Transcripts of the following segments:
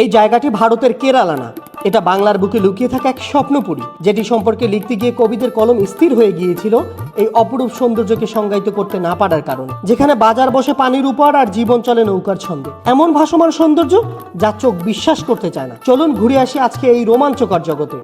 এই জায়গাটি ভারতের কেরালা না। এটা বাংলার বুকে লুকিয়ে থাকা এক স্বপ্নপুরী, যেটি সম্পর্কে লিখতে গিয়ে কবিদের কলম স্থির হয়ে গিয়েছিল এই অপরূপ সৌন্দর্যকে সংজ্ঞায়িত করতে না পারার কারণে, যেখানে বাজার বসে পানির উপর আর জীবন চলে নৌকার ছন্দে। এমন ভাসমান সৌন্দর্য যা চোখ বিশ্বাস করতে চায় না। চলুন ঘুরে আসি আজকে এই রোমাঞ্চকর জগতে।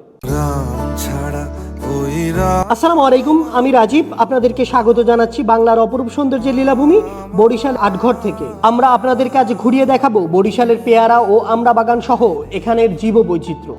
আসসালামু আলাইকুম, আমি রাজীব। আপনাদেরকে স্বাগত জানাচ্ছি বাংলার অপরূপ সৌন্দর্যের লীলাভূমি বরিশাল আটঘর থেকে। আমরা আপনাদেরকে আজ ঘুরিয়ে দেখাবো বরিশালের পেয়ারা ও বাগান সহ এখানের জীব বৈচিত্র্য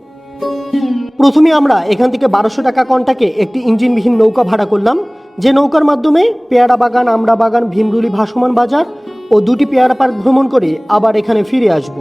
প্রথমে আমরা এখান থেকে বারোশো টাকা কন্টাকে একটি ইঞ্জিনবিহীন নৌকা ভাড়া করলাম। যে নৌকার মাধ্যমে পেয়ারা বাগান আমড়া বাগান, ভীমরুলি, ভাসমান বাজার ও দুটি পেয়ারা পার্ক ভ্রমণ করে আবার এখানে ফিরে আসব।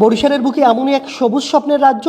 বরিশালের বুকে এমনই এক সবুজ স্বপ্নের রাজ্য,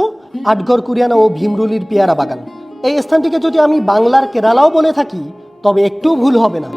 আটঘর, কুরিয়ানা ও ভীমরুলির পেয়ারা বাগান। এই স্থানটিকে যদি আমি বাংলার কেরালাও বলে থাকি, তবে একটু ভুল হবে না।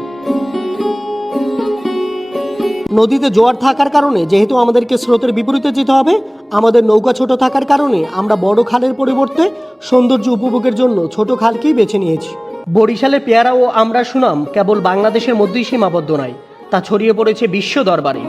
নদীতে জোয়ার থাকার কারণে যেহেতু আমাদেরকে স্রোতের বিপরীতে যেতে হবে, আমাদের নৌকা ছোট থাকার কারণে আমরা বড় খালের পরিবর্তে সৌন্দর্য উপভোগের জন্য ছোট খালকেই বেছে নিয়েছি। বরিশালে পেয়ারা ও আমরা সুনাম কেবল বাংলাদেশের মধ্যেই সীমাবদ্ধ নয়, তা ছড়িয়ে পড়েছে বিশ্ব দরবারে।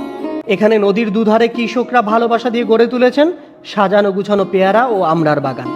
এখানে নদীর দুধারে কৃষকরা ভালোবাসা দিয়ে গড়ে তুলেছেন সাজানো গুছানো পেয়ারা ও আমড়ার বাগান,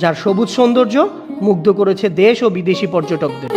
যার সবুজ সৌন্দর্য মুগ্ধ করেছে দেশ ও বিদেশি পর্যটকদের।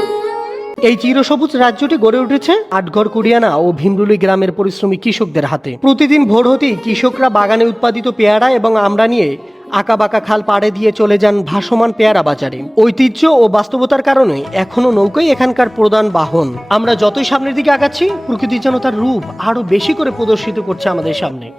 এই চিরসবুজ রাজ্যটি গড়ে উঠেছে আটঘর কুড়িয়ানা ও ভীমরুলি গ্রামের পরিশ্রমী কৃষকদের হাতে। প্রতিদিন ভোর হতেই কৃষকরা বাগানে উৎপাদিত পেয়ারা এবং আমড়া নিয়ে আঁকা বাঁকা খাল পাড়ে দিয়ে চলে যান ভাসমান পেয়ারা বাজারে। ঐতিহ্য ও বাস্তবতার কারণে এখনও নৌকাই এখানকার প্রধান বাহন। আমরা যতই সামনের দিকে আগাচ্ছি প্রকৃতি যেন তার রূপ আরও বেশি করে প্রদর্শিত করছে আমাদের সামনে।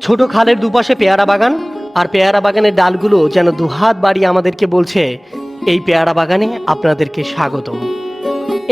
ছোট খালের দুপাশে পেয়ারা বাগান আর পেয়ারা বাগানের ডালগুলো যেন দুহাত বাড়িয়ে আমাদেরকে বলছে, এই পেয়ারা বাগানে আপনাদেরকে স্বাগতম।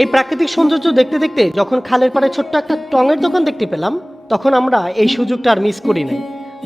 এই প্রাকৃতিক সৌন্দর্য দেখতে দেখতে যখন খালের পাড়ে ছোট্ট একটা টঙের দোকান দেখতে পেলাম, তখন আমরা এই সুযোগটা আর মিস করি নাই।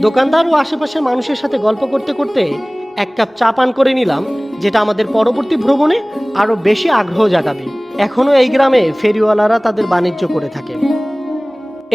দোকানদার ও আশেপাশের মানুষের সাথে গল্প করতে করতে এক কাপ চা পান করে নিলাম, যেটা আমাদের পরবর্তী ভ্রমণে আরও বেশি আগ্রহ জাগাবে। এখনও এই গ্রামে ফেরিওয়ালারা তাদের বাণিজ্য করে থাকে।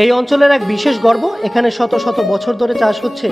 এই অঞ্চলের এক বিশেষ গর্ব, এখানে শত শত বছর ধরে চাষ হচ্ছে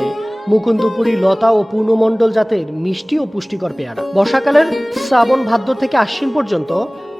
মুকুন্দপুরি লতা ও পূর্ণমণ্ডল জাতের মিষ্টি ও পুষ্টিকর পেয়ারা। বর্ষাকালের শ্রাবণ ভাদ্র থেকে আশ্বিন পর্যন্ত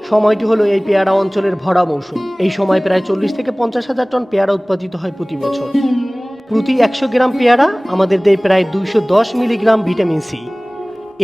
সময়টি হলো এই পেয়ারা অঞ্চলের ভরা মৌসুম। এই সময় প্রায় চল্লিশ থেকে পঞ্চাশ হাজার টন পেয়ারা উৎপাদিত হয় প্রতি বছর। প্রতি একশো গ্রাম পেয়ারা আমাদের দেয় প্রায় দুইশো দশ মিলিগ্রাম ভিটামিন সি।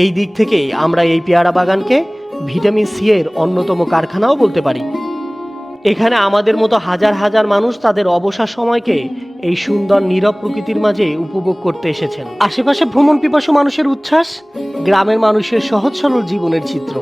এই দিক থেকে আমরা এই পেয়ারা বাগানকে ভিটামিন সি এর অন্যতম কারখানাও বলতে পারি। এখানে আমাদের মতো হাজার হাজার মানুষ তাদের অবসর সময়কে এই সুন্দর নীরব প্রকৃতির মাঝে উপভোগ করতে এসেছেন। আশেপাশে ভ্রমণ পিপাসু মানুষের উচ্ছ্বাস, গ্রামের মানুষের সহজ সরল জীবনের চিত্র,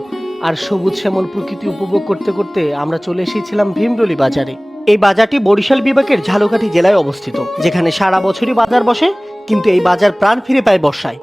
আর সবুজ শ্যামল প্রকৃতি উপভোগ করতে করতে আমরা চলে এসেছিলাম ভীমরলি বাজারে। এই বাজারটি বরিশাল বিভাগের ঝালকাঠি জেলায় অবস্থিত, যেখানে সারা বছরই বাজার বসে, কিন্তু এই বাজার প্রাণ ফিরে পায় বর্ষায়।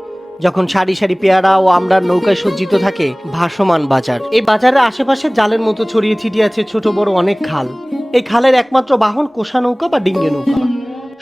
যখন সারি সারি পেয়ারা ও আমড়ার নৌকায় সজ্জিত থাকে ভাসমান বাজার। এই বাজারের আশেপাশে জালের মতো ছড়িয়ে ছিটিয়ে আছে ছোট বড় অনেক খাল। এই খালের একমাত্র বাহন কোষা নৌকা বা ডিঙ্গে নৌকা।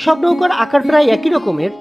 সব নৌকার আকার প্রায় একই রকমের,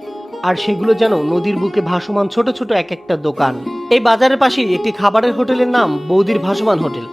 আর সেগুলো যেন নদীর বুকে ভাসমান ছোট ছোট এক একটা দোকান। এই বাজারের পাশেই একটি খাবারের হোটেলের নাম বৌদির ভাসমান হোটেল।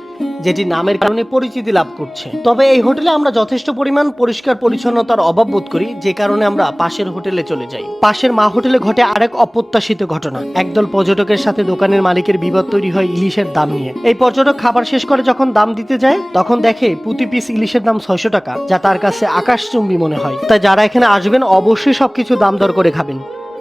যেটি নামের কারণে পরিচিতি লাভ করছে। তবে এই হোটেলে আমরা যথেষ্ট পরিমাণ পরিষ্কার পরিচ্ছন্নতার অভাব বোধ করি, যে কারণে আমরা পাশের হোটেলে চলে যাই। পাশের মা হোটেলে ঘটে আরেক অপ্রত্যাশিত ঘটনা। একদল পর্যটকের সাথে দোকানের মালিকের বিবাদ তৈরি হয় ইলিশের দাম নিয়ে। এই পর্যটক খাবার শেষ করে যখন দাম দিতে যায়, তখন দেখে প্রতি পিস ইলিশের দাম ছয়শো টাকা, যা তার কাছে আকাশচুম্বী মনে হয়। তাই যারা এখানে আসবেন, অবশ্যই সবকিছু দাম দর করে খাবেন।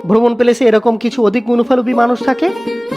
ভ্রমণ প্লেসে এরকম কিছু অধিক মুনাফালুবী মানুষ থাকে,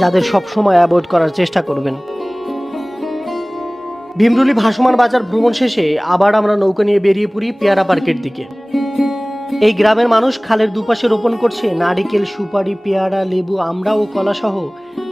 যাদের সবসময় অ্যাভয়েড করার চেষ্টা করবেন। ভীমরুলি ভাসমান বাজার ভ্রমণ শেষে আবার আমরা নৌকা নিয়ে বেরিয়ে পড়ি পেয়ারা পার্কের দিকে। এই গ্রামের মানুষ খালের দুপাশে রোপণ করছে নারিকেল, সুপারি, পেয়ারা, লেবু, আমড়া ও কলা সহ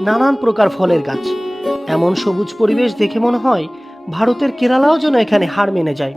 নানান প্রকার ফলের গাছ। এমন সবুজ পরিবেশ দেখে মনে হয় ভারতের কেরালাও যেন এখানে হার মেনে যায়।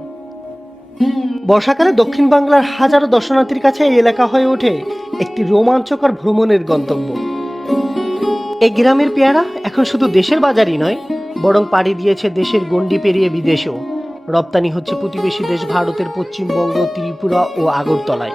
বর্ষাকালে দক্ষিণ বাংলার হাজারো দর্শনার্থীর কাছে এই এলাকা হয়ে ওঠে একটি রোমাঞ্চকর ভ্রমণের গন্তব্য। এই গ্রামের পেয়ারা এখন শুধু দেশের বাজারই নয় বরং পাড়ি দিয়েছে দেশের গণ্ডি পেরিয়ে বিদেশেও। রপ্তানি হচ্ছে প্রতিবেশী দেশ ভারতের পশ্চিমবঙ্গ, ত্রিপুরা ও আগরতলায়।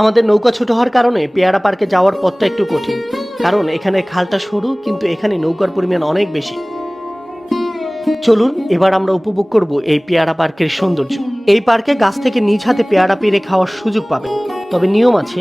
আমাদের নৌকা ছোট হওয়ার কারণে পেয়ারা পার্কে যাওয়ার পথটা একটু কঠিন। কারণ এখানে খালটা সরু, কিন্তু এখানে নৌকার পরিমাণ অনেক বেশি। চলুন, এবার আমরা উপভোগ করব এই পেয়ারা পার্কের সৌন্দর্য। এই পার্কে গাছ থেকে নিজ হাতে পেয়ারা পেরে খাওয়ার সুযোগ পাবেন। তবে নিয়ম আছে,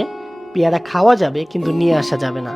পেয়ারা খাওয়া যাবে, কিন্তু নিয়ে আসা যাবে না।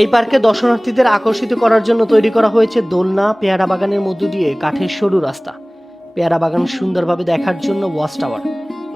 এই পার্কে দর্শনার্থীদের আকর্ষিত করার জন্য তৈরি করা হয়েছে দোলনা, পেয়ারা বাগানের মধ্য দিয়ে কাঠের সরু রাস্তা। পেয়ারা বাগান সুন্দরভাবে দেখার জন্য ওয়াচ টাওয়ার,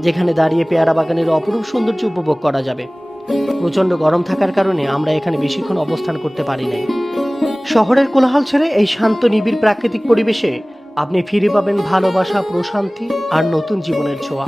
যেখানে দাঁড়িয়ে পেয়ারা বাগানের অপরূপ সৌন্দর্য উপভোগ করা যাবে। প্রচণ্ড গরম থাকার কারণে আমরা এখানে বেশিক্ষণ অবস্থান করতে পারি নাই। শহরের কোলাহল ছেড়ে এই শান্ত, নিবিড় প্রাকৃতিক পরিবেশে আপনি ফিরে পাবেন ভালোবাসা, প্রশান্তি আর নতুন জীবনের ছোঁয়া।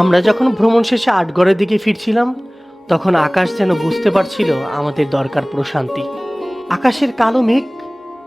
আমরা যখন ভ্রমণ শেষে আটগড়ের দিকে ফিরছিলাম তখন আকাশ যেন বুঝতে পারছিল আমাদের দরকার প্রশান্তি। আকাশের কালো মেঘ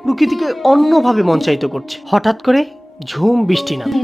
প্রকৃতিকে অন্যভাবে মঞ্চায়িত করছে। হঠাৎ করে ঝুম বৃষ্টি নামে।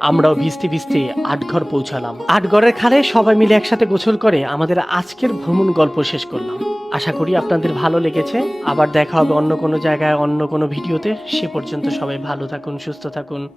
আমরাও ভিজতে ভিজতে আটঘর পৌঁছালাম। আটঘরের খালে সবাই মিলে একসাথে গোসল করে আমাদের আজকের ভ্রমণ গল্প শেষ করলাম। আশা করি আপনাদের ভালো লেগেছে। আবার দেখা হবে অন্য কোনো জায়গায়, অন্য কোনো ভিডিওতে। সে পর্যন্ত সবাই ভালো থাকুন, সুস্থ থাকুন।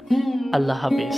আল্লাহ হাফেজ।